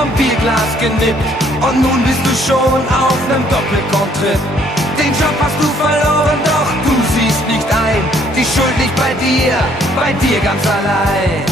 am Bierglas genippt und nun bist du schon auf nem Doppelkontrip. Den Job hast du verloren, doch du siehst nicht ein. Die Schuld liegt bei dir, bei dir ganz allein.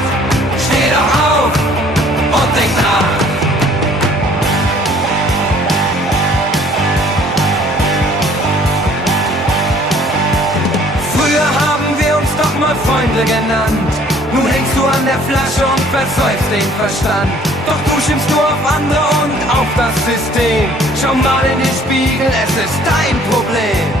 Mal Freunde genannt. Nun hängst du an der Flasche und versäufst den Verstand. Doch du schimpfst nur auf andere und auf das System. Schau mal in den Spiegel, es ist dein Problem.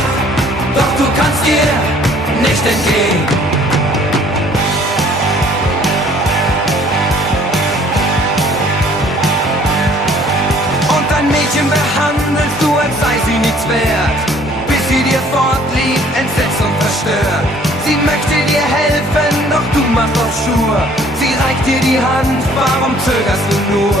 Mädchen behandelst du, als sei sie nichts wert. Bis sie dir fortlief, entsetzt und verstört. Sie möchte dir helfen, doch du machst auf Schur. Sie reicht dir die Hand, warum zögerst du nur?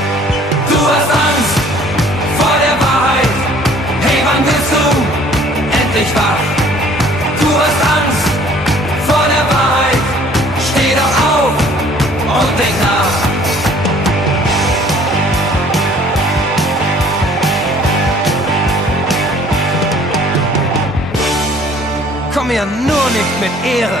Mir nur nicht mit Ehre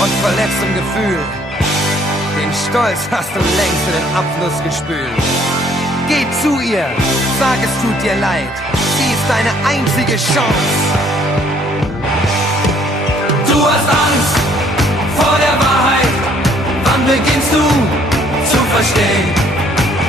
und verletztem Gefühl. Den Stolz hast du längst in den Abfluss gespült. Geh zu ihr, sag es tut dir leid. Sie ist deine einzige Chance. Du hast Angst vor der Wahrheit. Wann beginnst du zu verstehen?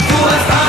Du hast Angst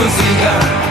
consiga.